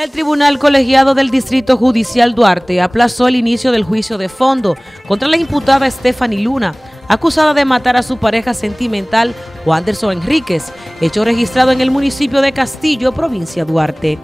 El Tribunal Colegiado del Distrito Judicial Duarte aplazó el inicio del juicio de fondo contra la imputada Stephanie Luna, acusada de matar a su pareja sentimental Wanderson Enríquez, hecho registrado en el municipio de Castillo, provincia Duarte.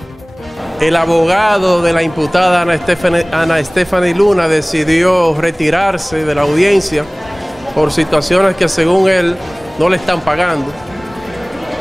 El abogado de la imputada Ana Stephanie, Luna decidió retirarse de la audiencia por situaciones que según él no le están pagando.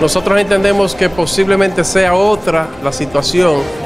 Nosotros entendemos que posiblemente sea otra la situación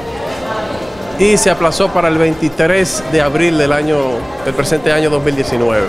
y se aplazó para el 23 de abril del año del presente año 2019.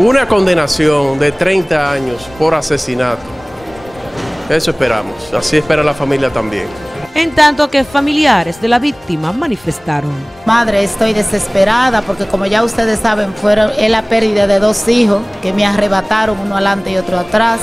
Una condenación de 30 años por asesinato. Eso esperamos, así espera la familia también. En tanto que familiares de la víctima manifestaron. Madre, estoy desesperada porque como ya ustedes saben, fueron es la pérdida de dos hijos que me arrebataron uno adelante y otro atrás,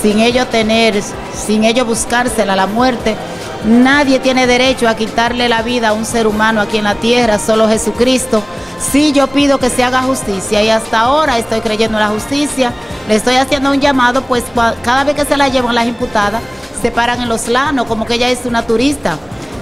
sin ellos tener, sin ellos buscársela la muerte Nadie tiene derecho a quitarle la vida a un ser humano aquí en la tierra, solo Jesucristo. Sí, yo pido que se haga justicia y hasta ahora estoy creyendo en la justicia. Le estoy haciendo un llamado, pues cada vez que se la llevan las imputadas, se paran en los lanos, como que ella es una turista,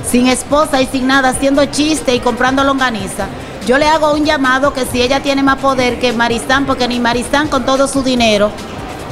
sin esposa y sin nada, haciendo chiste y comprando longaniza. Yo le hago un llamado que si ella tiene más poder que Maristán, porque ni Maristán con todo su dinero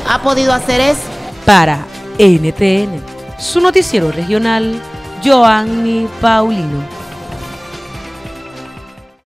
ha podido hacer eso. Para NTN su noticiero regional, Joanny Paulino.